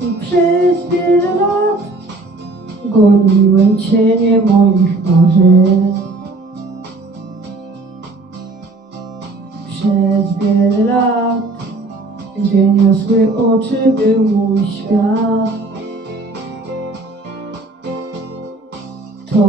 I przez wiele lat goniłem cienie moich marzeń. Przez wiele lat, gdzie niosły oczy był mój świat. To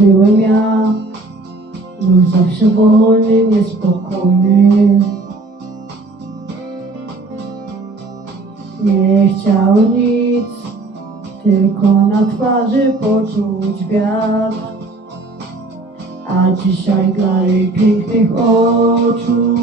byłem ja, był zawsze wolny, niespokojny. Nie chciałem nic, tylko na twarzy poczuć wiatr. A dzisiaj dla jej pięknych oczu,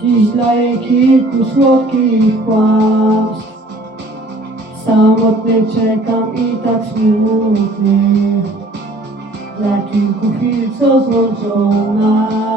dziś dla jej kilku słodkich kłamstw. Samotny czekam i tak smutny, dla kilku chwil, co złączą nas.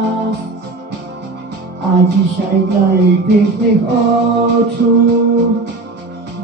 A dzisiaj dla jej pięknych oczu,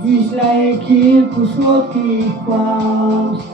dziś dla jej kilku słodkich kłamstw.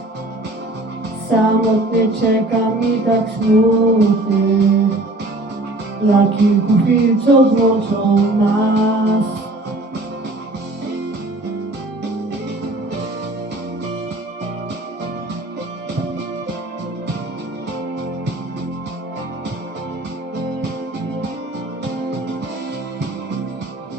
Samotny czekam i tak smutny, dla kilku chwil, co złączą nas.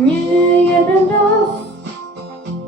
Nie jeden raz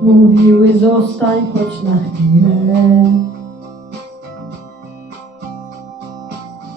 mówiły zostań choć na chwilę.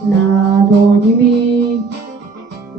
Na dłoni mi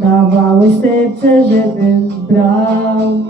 dawały serce, żebym brał.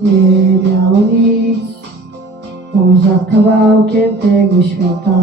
Nie miało nic poza kawałkiem tego świata.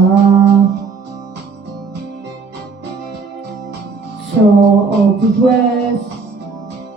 Co oprócz łez,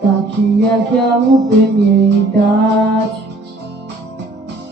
taki jak ja mógłbym jej dać.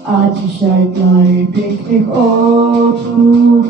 A dzisiaj dla jej pięknych oczu,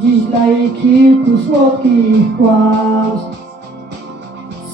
dziś dla jej kilku słodkich kłamstw.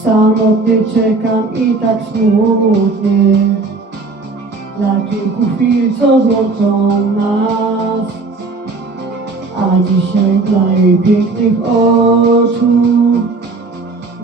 Samotny czekam i tak smutny, dla kilku chwil, co złączą nas. A dzisiaj dla jej pięknych oczu,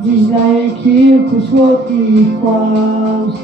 dziś dla jej kilku słodkich kłamstw.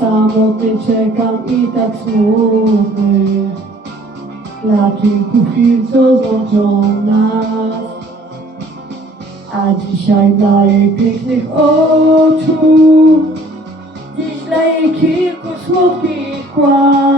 Samotny czekam i tak smutny, dla kilku chwil, co złączą nas. A dzisiaj dla jej pięknych oczu, dziś dla jej kilku słodkich kłamstw.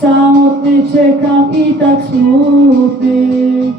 Samotny czekam i tak smutny.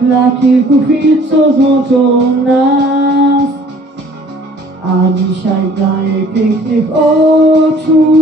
Dla kilku chwil, co złączą nas. A dzisiaj dla jej pięknych oczu.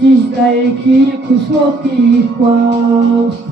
Dziś dla jej kilku słodkich kłamstw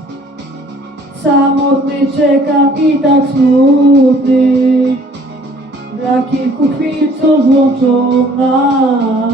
Samotny czekam i tak smutny. Dla kilku chwil, co złączą nas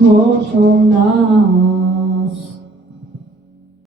złączą nas.